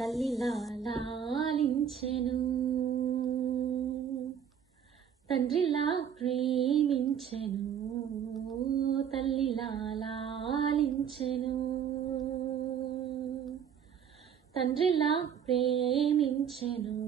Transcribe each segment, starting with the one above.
తల్లిలా లాలించెను తండ్రిలా ప్రేమించెను. తల్లిలా లాలించెను తండ్రిలా ప్రేమించెను.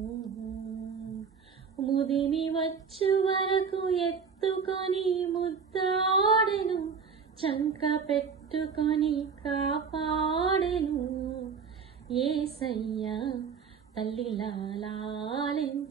ముదిమి వచ్చు వరకు ఎత్తుకొని ముద్దాడెను. చంక పెట్టుకొని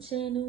లాలించెను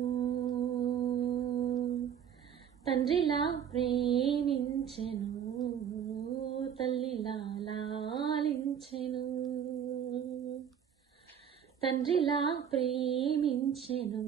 తండ్రిలా ప్రేమించెను తల్లిలా లాలించెను. తండ్రిలా ప్రేమించెను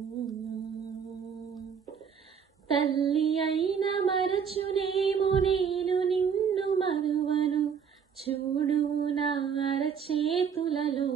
తల్లి అయిన మరచునేమో నేను నిన్ను మరువను. చూడు నా అరచేతులలో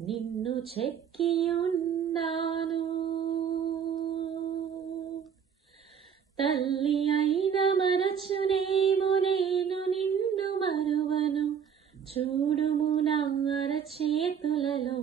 నిన్ను చెక్కియున్న ఉన్నాను. తల్లి అయిన మరచునేమో నేను నిన్ను మరువను. చూడుము నా చేతులలో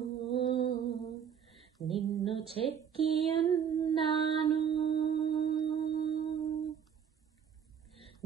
నిన్ను చెక్కి ఉన్నాను.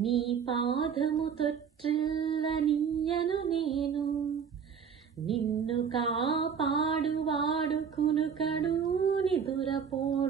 నీ పాదము తొట్టిల్లనియను నేను నిన్ను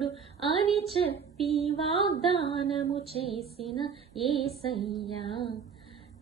దేవుడు అని చెప్పి వాగ్దానము చేసిన ఏసయ్యా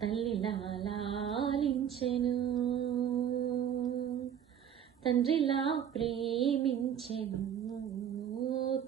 తల్లిలా లాలించెను. తండ్రిలా ప్రేమించెను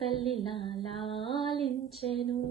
తల్లిలా లాలించెను.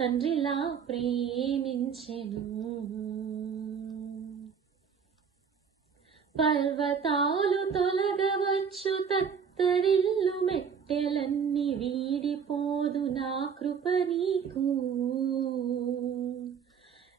తండ్రిలా ప్రేమించెను. పర్వతాలు తొలగవచ్చు తత్తరిల్లు మెట్టెలన్నీ వీడిపోదు నా కృప నీకు.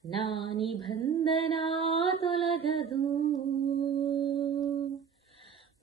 నా నిబంధనా తొలగదు.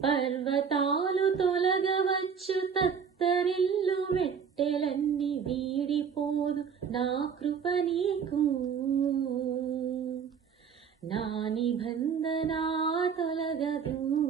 పర్వతాలు తొలగవచ్చు తత్తరిల్లు మెట్టెలన్నీ వీడిపోదు నా కృప నీకు. నా నిబంధనా తొలగదు.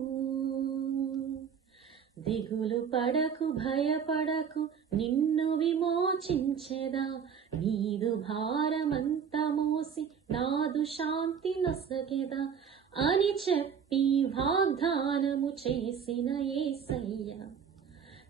దిగులు పడకు భయపడకు నిన్ను విమోచించెదా? నీదు భారమంత మోసి నాదు శాంతి నొసగెదా? అని చెప్పి వాగ్దానము చేసిన ఏసయ్య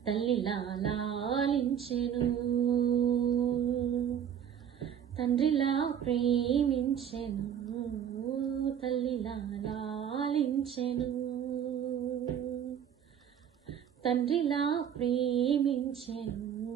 తల్లిలా లాలించెను తండ్రిలా ప్రేమించెను తల్లిలా లాలించెను తండ్రిలా ప్రేమించెను.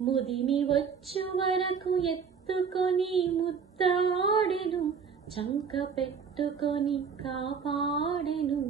ముదిమి వచ్చు వరకు ఎత్తుకొని ముద్దాడెను చంక పెట్టుకొని కాపాడెను.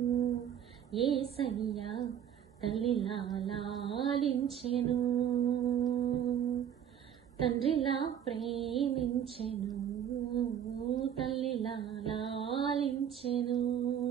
ఏసయ్యా తల్లిలా లాలించెను. తండ్రిలా ప్రేమించెను తల్లిలా లాలించెను.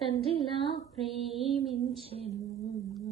తండ్రిలా ప్రేమించను.